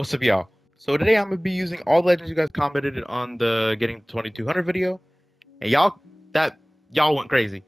What's up, y'all? So today I'm gonna be using all the legends you guys commented on the getting 2200 video, and y'all that y'all went crazy.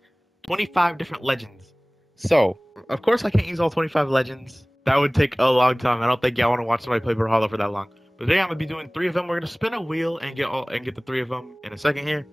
25 different legends. So of course I can't use all 25 legends. That would take a long time. I don't think y'all want to watch somebody play Brawlhalla for that long. But today I'm gonna be doing three of them. We're gonna spin a wheel and get all and get the three of them in a second here.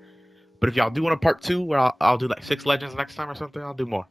But if y'all do want a part two where I'll, I'll do like six legends next time or something, I'll do more.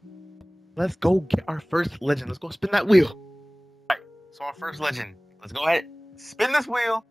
Let's go get our first legend. Let's go spin that wheel. All right. So our first legend. Let's go ahead, spin this wheel.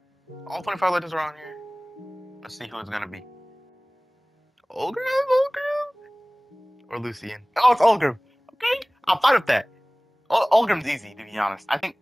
All 25 legends are on here. Let's see who it's gonna be. Ulgrim, Ulgrim, or Lucien. Oh, it's Ulgrim. Okay, I'm fine with that. Ol- Ulgrim's easy to be honest. I think,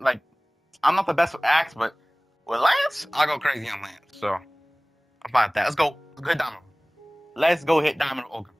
like, I'm not the best with Axe, but with Lance, I go crazy on Lance. So I'm fine with that. Let's go. Let's go hit Diamond. Let's go hit Diamond Ulgrim.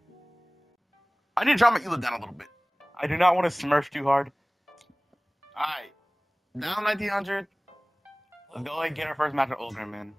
I need to drop my elo down a little bit. I do not want to smurf too hard. Alright. Down 1900. Let's go ahead and get our first match with Ulgrim, man.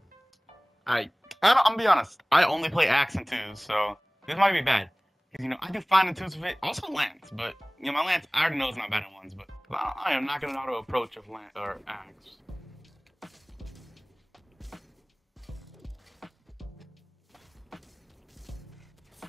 I, I I'm gonna be honest. I only play Axe and twos, so this might be bad. Because, you know, I do fine in twos with it. Also Lance, but, you know, my Lance, I already know it's not bad in ones, but I, I am not gonna know how to approach of Lance or Axe.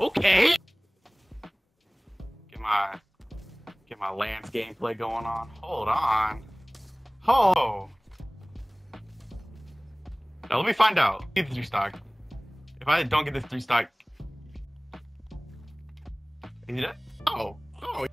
Okay. Get my, get my Lance gameplay going on. Hold on. Oh. Now let me find out. Get the three stock. If I don't get this three stock, is he dead? Oh. Oh.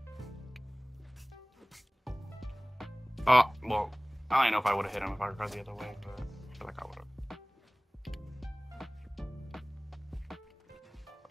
Uh, well, I don't know if I would have hit him if I were the other way, but I feel like I would have.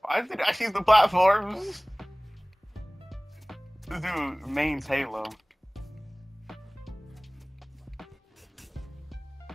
Why did I use the platforms? This dude mains Halo.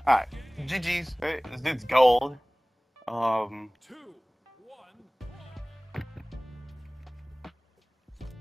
Alright, GG's. This dude's gold. Um,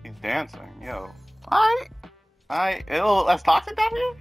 he's dancing, yo. Alright. Alright, little less toxic down here?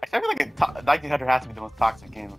I feel like a to- 1900 has to be the most toxic game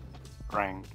rank.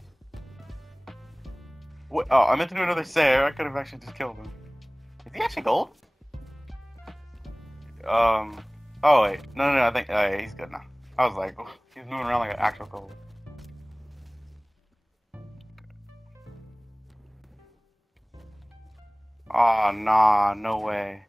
What? Oh, I meant to do another Sayer. I could have actually just killed him. Is he actually gold? Um. Oh wait, no, no, no. I think oh, he's good now. I was like, he's moving around like an actual gold. Oh ah, nah, no way.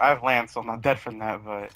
I have Lance, so I'm not dead from that, but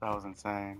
that was insane.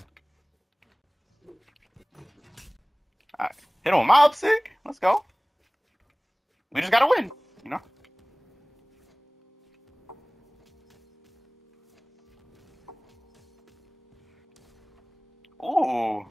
Alright, hit him with mob sick. Let's go. We just gotta win, you know. Ooh.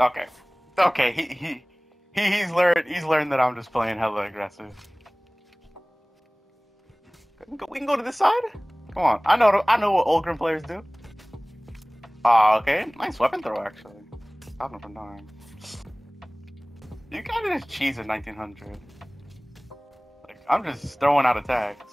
Okay. Okay, he he he he's learned he's learned that I'm just playing hella aggressive. We can go, we can go to this side. Come on, I know I know what Ulgrim players do. Ah, okay, nice weapon throw actually. Stop from dying. You kind of just cheese at 1900. Like I'm just throwing out attacks.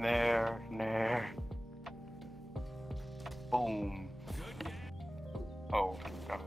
There, there. Boom. Oh, God.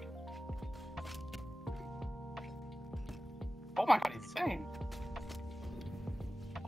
Oh my god, he's insane.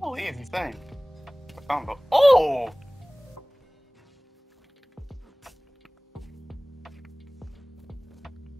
Oh, he is insane. The- Oh!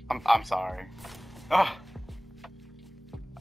I'm, I'm sorry. Ugh.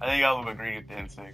I think I got a little bit greedy with the N6.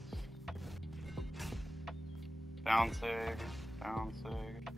Down sig, down sig.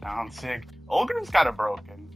Down sig. Ulgrim's kind of broken.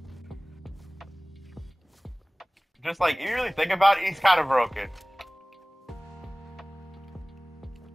Just like, you really think about it, he's kind of broken.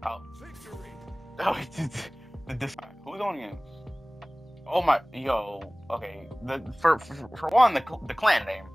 Oh, Victory. oh, it's, the dis- Who's on against? Oh my, yo, okay. The for for, for one, the the clan name.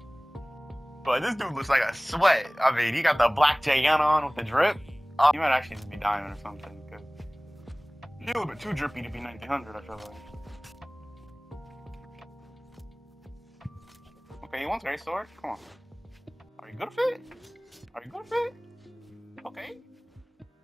But this dude looks like a sweat. I mean, he got the black Jayan on with the drip. Oh, he might actually just be diamond or something. Cause he's a little bit too drippy to be 1900. I feel like. Okay, he wants great sword. Come on. Are you good at it? Are you good at it? Okay.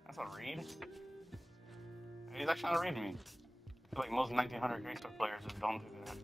That's a read. He's actually trying to read me. I feel like most 1900 great sword players just don't do that.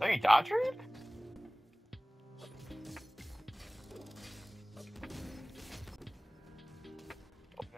That you dodge read?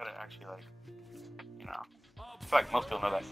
Gotta actually like, you know. I feel like most people know that.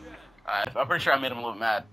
Uh, I'm pretty sure I made him a little mad.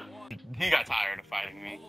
he got tired of fighting me.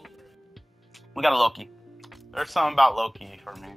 We got a Loki. There's something about Loki for me.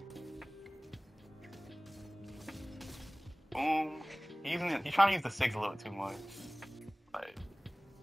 Boom. He's he's trying to use the SIGs a little too much. Like,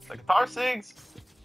the katar SIGs,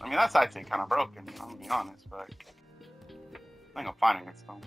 I mean, that side SIG kind of broken, I'm gonna be honest, but I think I'm finding it still.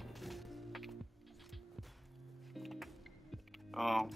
Um,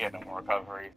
he had no more recovery.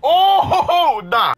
Oh, nah.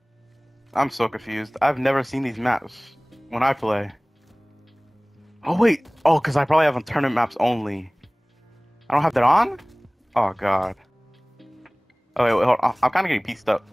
I'm so confused. I've never seen these maps when I play. Oh wait. Oh, because I probably have on tournament maps only. I don't have that on. Oh god. Oh wait, wait hold on. I'm kind of getting pieced up.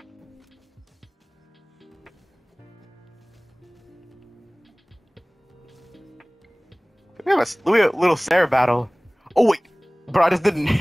A, little Sarah battle. Oh wait, bro, I just didn't.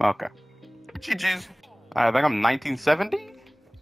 okay. GG's. I think I'm 1970.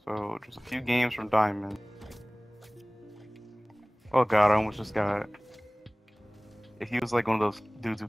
So just a few games from Diamond. Oh god, I almost just got. it. If he was like one of those dudes who.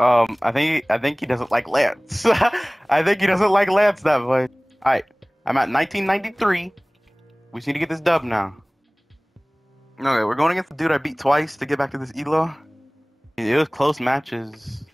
Um, I think I think he doesn't like Lance. I think he doesn't like Lance that much. All right, I'm at 1993. We just need to get this dub now. Okay, we're going against the dude I beat twice to get back to this elo. It was close matches.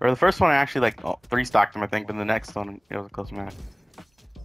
Or the first one I actually like oh, three stocked him, I think, but the next one it was a close match.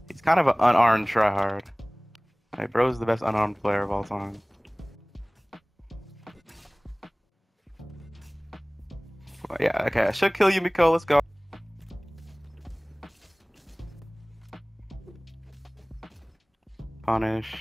He's kind of an unarmed tryhard. Hey, is the best unarmed player of all time. Well, yeah, okay, I should kill you, Miko. Let's go. Punish.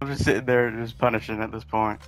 I'm just sitting there just punishing at this point.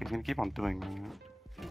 He's gonna keep on doing that.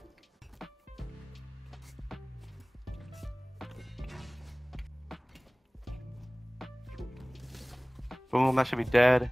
Boom, that should be dead.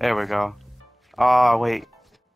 There we go. Ah, wait.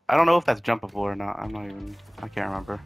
I don't know if that's jumpable or not. I'm not even. I can't remember.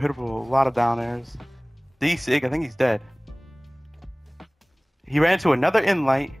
Hit a lot of down airs. D Sig, I think he's dead. He ran into another inlight.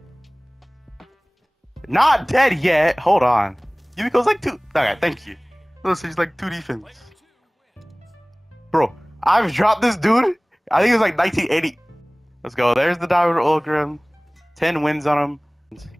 Not dead yet. Hold on. Yumiko's like two. Okay, thank you. Listen, he's like two defense. Bro, I've dropped this dude. I think it was like 1980. Let's go. There's the Diamond Ulgrim. 10 wins on him.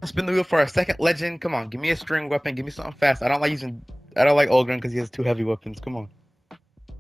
Spin the wheel for a second legend. Come on, give me a string weapon. Give me something fast. I don't like using. I don't like Ulgrim because he has two heavy weapons. Come on.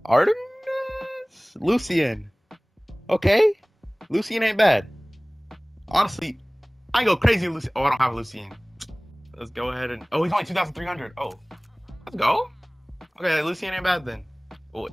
Artemis, Lucien. Okay, Lucien ain't bad. Honestly, I go crazy. Lucien. Oh, I don't have Lucien. Let's go ahead and. Oh, he's only 2,300. Oh, let's go. Okay, Lucien ain't bad then. Oh.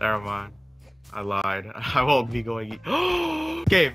Never mind. I lied. I won't be going. Game.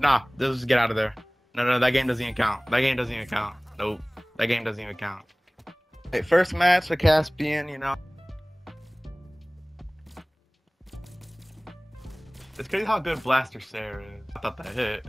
Nah, just get out of there. No, no, that game doesn't even count. That game doesn't even count. Nope. That game doesn't even count. Hey, first match for Caspian, you know. It's crazy how good Blaster Sarah is. I thought that hit.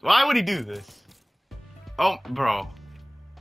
Why would he do this? Oh, bro.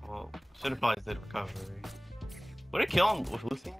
Well, should have probably did recovery. Would it kill him with Lucien?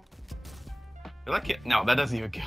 Did that kill? No, that doesn't even kill.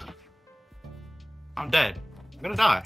I'm dead. I'm gonna die.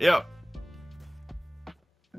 Yep.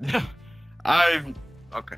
I'm okay.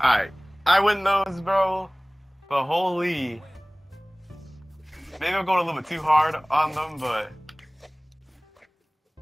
Alright. I win those, bro. But holy. Maybe I'm going a little bit too hard on them, but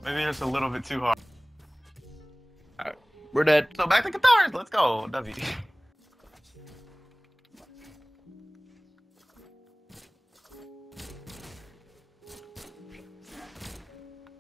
maybe just a little bit too hard. We're dead. So back to katars. Let's go. W.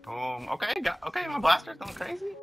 Um, okay, got, okay, my blaster's going crazy.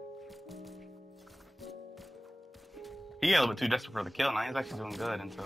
He a little bit too desperate for the kill, now he's actually doing good until...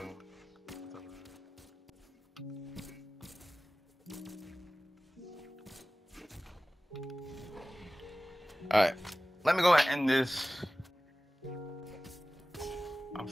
Alright, let me go ahead and end this.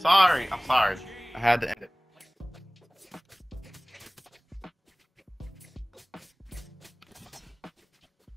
Sorry. I'm sorry. I had to end it.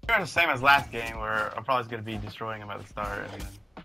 We're the same as last game, where I'm probably going to be destroying him at the start, and then.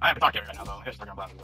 I have to talk to him right now, though. Here's talking about it.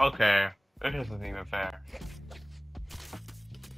Okay, this isn't even fair.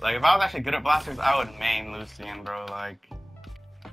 Like, if I was actually good at blasters, I would main Lucien, bro. Like,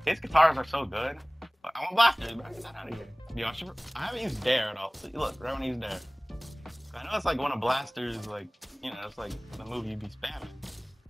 his katars are so good. But I want blasters, bro. Get that out of here. Yo, I, should, I haven't used Dare at all. Look, right when I use Dare. I know it's like one of blasters, like, you know, it's like the movie you'd be spamming.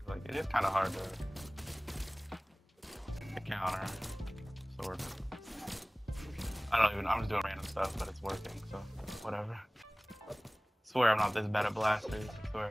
Like, it is kind of hard to, to counter, sort of. I don't even, I'm just doing random stuff, but it's working, so whatever. swear I'm not this bad at blasters, I swear.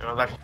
It was actually...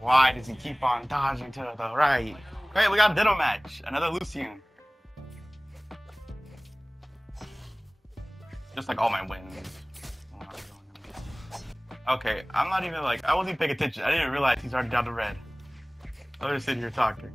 Why does he keep on dodging to the right? Great, we got a Ditto match. Another Lucien. Just like all my wins. Okay, I'm not even like, I wasn't even paying attention. I didn't realize he's already down to red. I was just sitting here talking.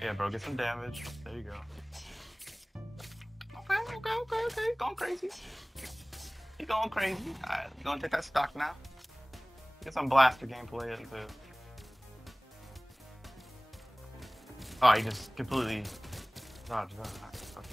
Yeah, bro, get some damage. There you go. Okay, okay, okay, okay. Going crazy. He's going crazy. Alright, gonna take that stock now. Get some blaster gameplay into. Oh, he just completely dodged that. Okay.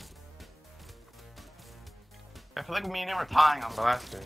I feel like me and him are tying on blasters.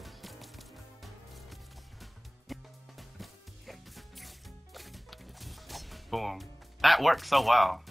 Boom. That works so well.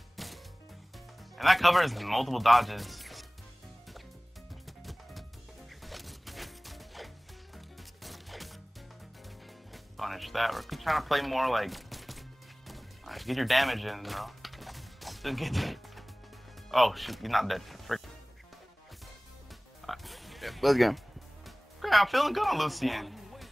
And that covers multiple dodges. Punish that. We're trying to play more like... Alright, get your damage in, bro. Just get... Oh, shoot, he's not dead. Frick. Let's go. Okay, I'm feeling good on Lucien.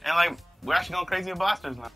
And like, we're actually going crazy with blasters now.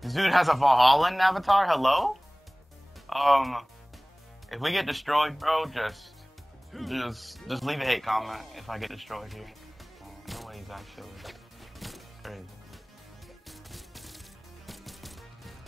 This dude has a Valhallan avatar, hello? Um, if we get destroyed, bro, just, just, just leave a hate comment if I get destroyed here. No way he's actually crazy.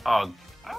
Oh, uh,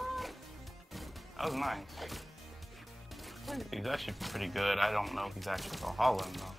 that was nice. He's actually pretty good. I don't know if he's actually a Valhallan though.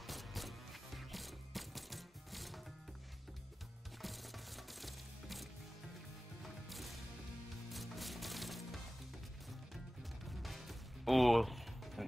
Ooh,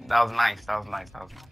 that was nice. That was nice. That was nice.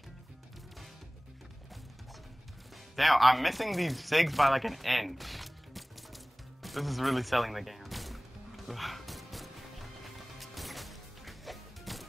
Damn, I'm missing these sigs by like an inch. This is really selling the game.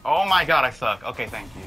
Oh my god, I suck. Okay, thank you.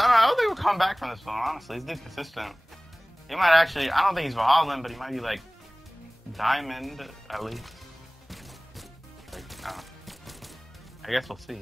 I don't, know, I don't think we'll come back from this one, honestly. This dude's consistent. He might actually, I don't think he's Valhalla, but he might be like Diamond, at least. Like, I, I guess we'll see.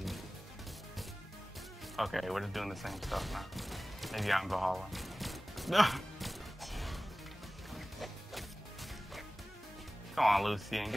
Okay, we're just doing the same stuff now. Maybe I'm Valhalla. No. Come on, Lucien.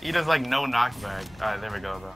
He does like no knockback. Alright, there we go though.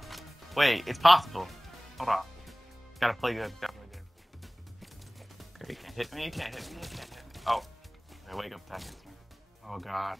Wait, it's possible. Hold on. Gotta play good. Good. Okay, you can't hit me. You can't hit me. You can't hit me. Oh. Okay, wake up hits me. Oh god.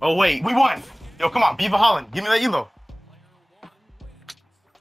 Oh wait, we won! Yo, come on, Beaver Holland, give me that elo.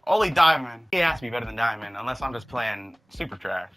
Only Diamond. He has to be better than Diamond, unless I'm just playing super trash.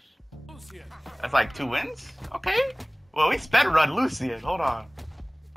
That's like two wins? Okay. Well, we sped run Lucien. Hold on.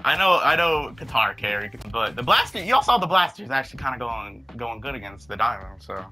I know, I know katar carry, but the blaster. You all saw the blasters actually kind of going going good against the Diamond. So.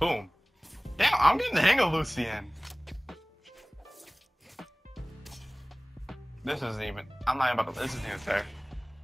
Boom. Damn, I'm getting the hang of Lucien. This isn't even. I'm not even about to. This isn't even fair.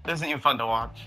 This isn't even fun to watch.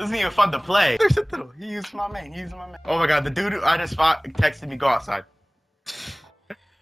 This isn't even fun to play. There's a little. He used my man. He used my man. Oh my god, the dude I just fought texted me go outside.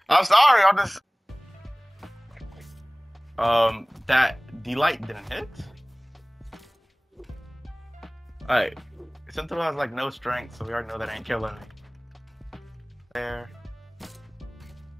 I'm sorry. I'm just. Um, that delight didn't hit. Alright. Sentinel has like no strength, so we already know that ain't killing me. There.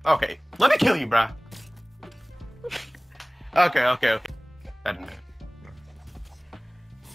Okay, let me kill you, bruh. Okay, okay, okay. That didn't.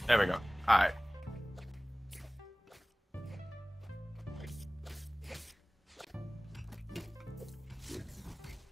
There we go. Alright.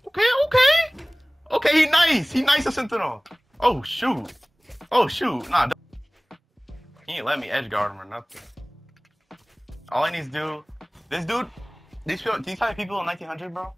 Okay, okay. Okay, he nice. He nice a sentinel. Oh shoot. Oh shoot. Nah. He ain't let me edge guard him or nothing. All I need to do this dude these people these kind of people in 1900 bro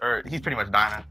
or he's pretty much dying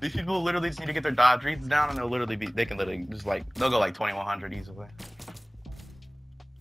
these people literally just need to get their dodge reads down and they'll literally be they can literally just like they'll go like 2100 easily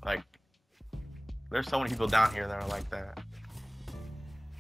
like, there's so many people down here that are like that.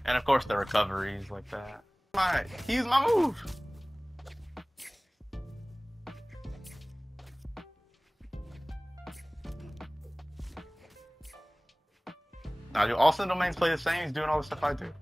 And of course, the recoveries like that. My, he used my move. Now, do all sin domains play the same? He's doing all the stuff I do.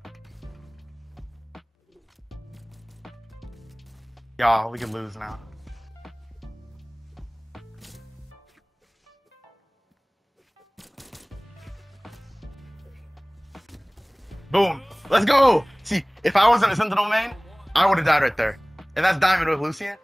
Y'all, we can lose now. Boom. Let's go. See, if I wasn't a Sentinel main, I would have died right there. And that's Diamond with Lucien.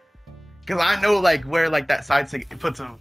Because I know, like, where, like, that side stick puts him.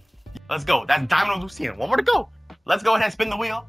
Let's go. That's Diamond with Lucien. One more to go. Let's go ahead and spin the wheel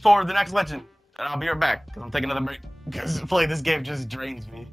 for the next legend. And I'll be right back. Because I'm taking another break. Because playing this game just drains me.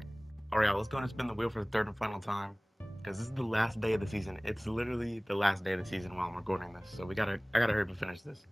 Alright, let's go ahead and spin the wheel for the third and final time. Because this is the last day of the season. It's literally the last day of the season while I'm recording this. So we gotta, I gotta hurry up and finish this.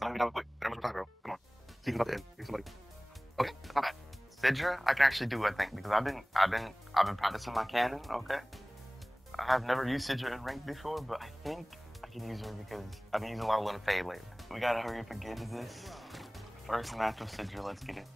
I'm gonna be quick. How much time, bro? Come on. Season's about to end. Okay. Sidra, I can actually do, I think, because I've been, I've been, I've been practicing my cannon. Okay. I have never used Sidra in rank before, but I think I can use her because I've been using a lot of Luna Fade lately. We gotta hurry up and get into this. First match with Sidra, let's get it.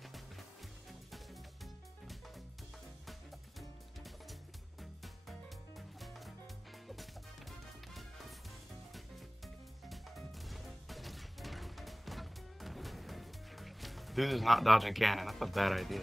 Dude is not dodging cannon. That's a bad idea.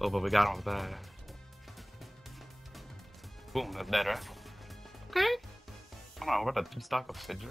Oh, but we got him with that. Boom, that's better. Okay. Come on, we're about to stock of Sidra.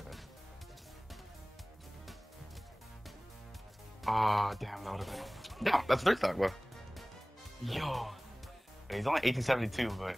Ah, damn, that would have been. Damn, that's three stock, bro. Yo. He's only 1872, but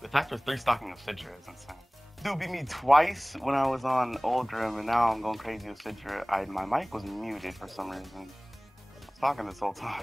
the fact there's three stocking of Sidra is insane. Dude beat me twice when I was on Ulgrim, and now I'm going crazy with Sidra. I, my mic was muted for some reason. Talking this whole time.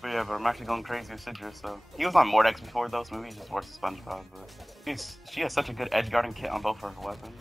But yeah, but I'm actually going crazy with Sidra, so. He was on Mordex before, though, so maybe he's just worse than SpongeBob, but. He's, she has such a good edge guarding kit on both of her weapons.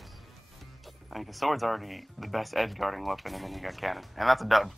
I mean, the sword's already the best edge guarding weapon, and then you got cannon. And that's a dub.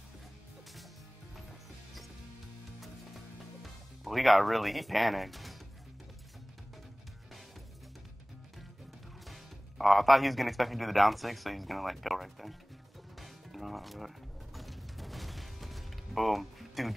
Well, he got really, he panicked. Oh, I thought he was gonna expect me to do the down six, so he's gonna like go right there. No, but... Boom, dude.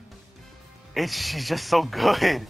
It's she's just so good. Him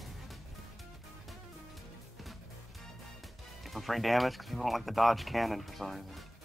free damage because people don't like to dodge cannon for some reason.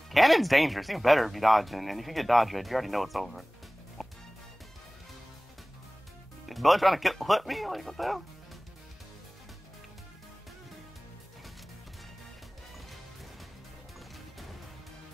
Cannon's dangerous. Even better you dodge and if you get dodged, you already know it's over. Is Billy trying to kill, hit me? Like what the hell?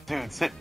Dude, sit.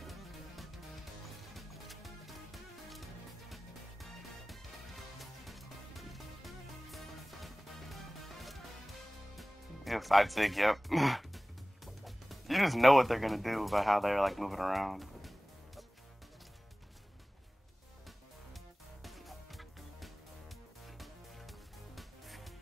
Yeah, side sig, yep. you just know what they're gonna do by how they're like moving around.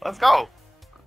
Let's go.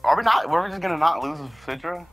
Are we not? Were we just gonna not lose Sidra?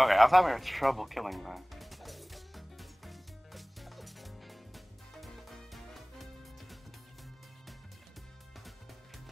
Okay, I was having trouble killing that.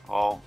Well.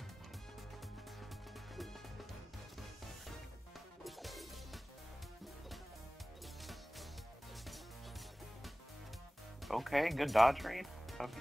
Okay, good dodge read. Okay.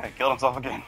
Hey, killed himself again.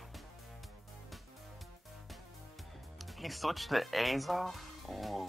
He switched to Azoth? Ooh.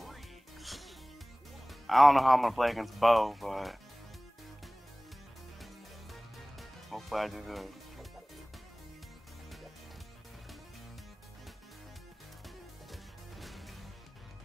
I don't know how I'm gonna play against Bo, but hopefully I do good.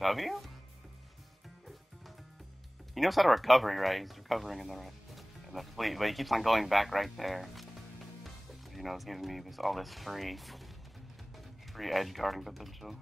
W? He knows how to recovery, right? He's recovering in the in the fleet, but he keeps on going back right there. you know, it's giving me this all this free, free edge guarding potential.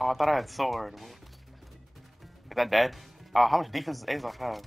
Oh, I thought I had sword. Is that dead? Oh, how much defense does Azoth have?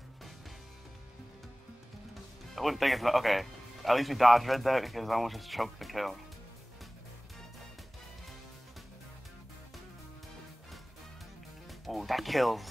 I wouldn't think it's not. Okay, at least we dodge read that because I almost just choked the kill. Oh, that kills.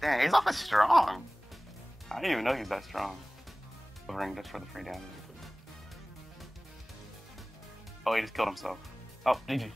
Damn, Azoth is strong. I didn't even know he's that strong. Covering just for the free damage. Oh, he just killed himself. Oh, GG.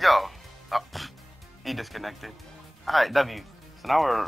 Yo. He disconnected. Alright, W. So now we're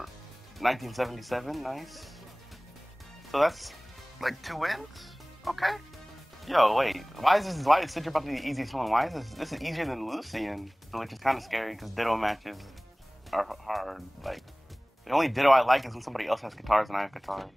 1977. Nice. So that's like two wins? Okay. Yo, wait. Why is this? Why is Sidra about to be the easiest one? Why is this? This is easier than Lucien, which is kind of scary because Ditto matches are hard. Like, the only Ditto I like is when somebody else has katars and I have katars.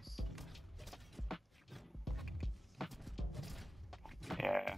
Yeah,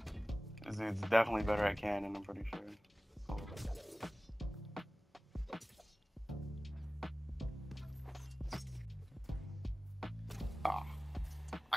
it's, is definitely better at cannon. I'm pretty sure.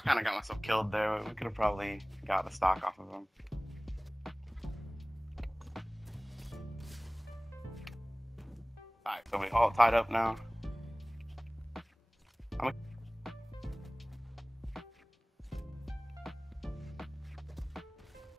Kind of got myself killed there. We could have probably got the stock off of him. Alright, so we all tied up now. I'm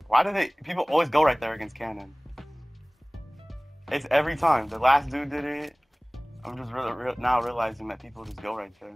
Why do they? People always go right there against Cannon. It's every time. The last dude did it. I'm just really, real now realizing that people just go right there.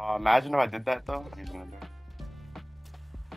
Uh, imagine if I did that though. He's gonna do.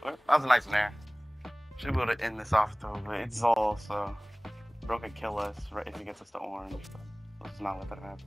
That was a nice snare. Should be able to end this off though, but it's all so. Bro could kill us right if he gets us to orange. Let's not let that happen.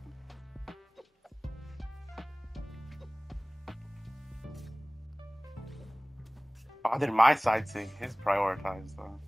Oh, I did my side sig. His prioritized though.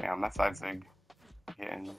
Damn, that side sig getting.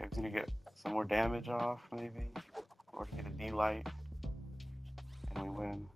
Okay, we need to get some more damage off, maybe, or to get a D light, and we win.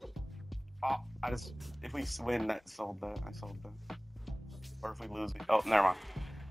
Oh, I just if we win, that sold that. I sold that. Or if we lose, we, oh, never mind.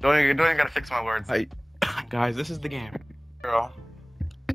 Don't even, don't even gotta fix my words. I, guys, this is the game. Girl,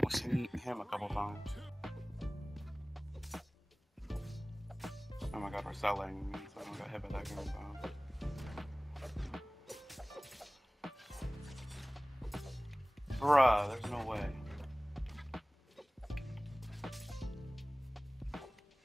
we've seen him a couple times. Oh my god, we're selling, that girl. So. Bruh, there's no way.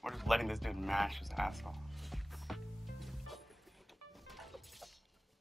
We're just letting this dude mash his ass off.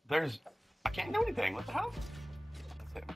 There's. I can't do anything. What the hell? That's it.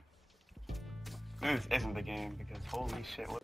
This isn't the game because holy shit, what?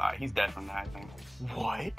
Alright, he's dead from that, I think. What?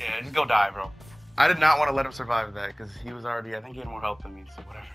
Yeah, just go die, bro. I did not want to let him survive that because he was already, I think he had more health than me, so whatever.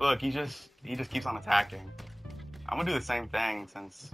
Look, he just, he just keeps on attacking. I'm gonna do the same thing since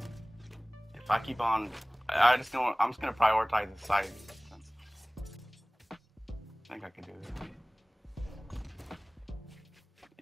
if I keep on, I just don't, I'm just gonna prioritize the. Since I think I can do.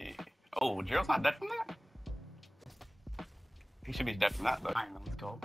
Yeah. Oh, Jiro's not dead from that? He should be dead from that, though. Alright, let's go.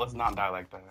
Let's not die like that.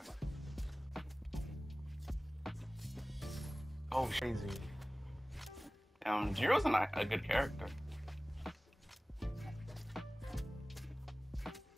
Oh, crazy. Um, Jiro's a, a good character.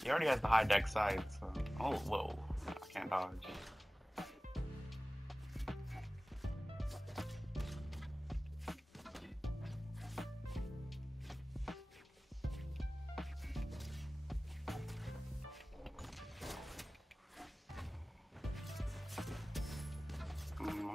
He already has the high deck side, so. Oh, whoa. I can't dodge.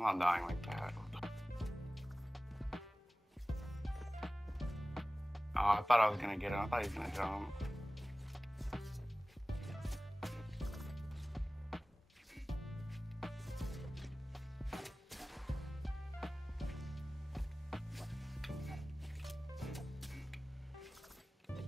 I'm not dying like that. Oh, I thought I was gonna get him. I thought he was gonna jump.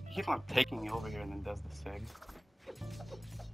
He keeps on taking me over here and then does the sig.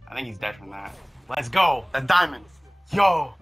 I think he's dead from that. Let's go. That diamond. Yo.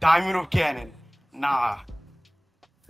Diamond of cannon. Nah.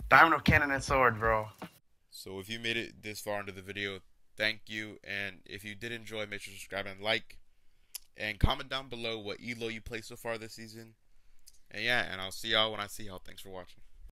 Diamond of cannon and sword, bro. So if you made it this far into the video, thank you. And if you did enjoy, make sure to subscribe and like. And comment down below what elo you played so far this season. And yeah, and I'll see y'all when I see y'all. Thanks for watching.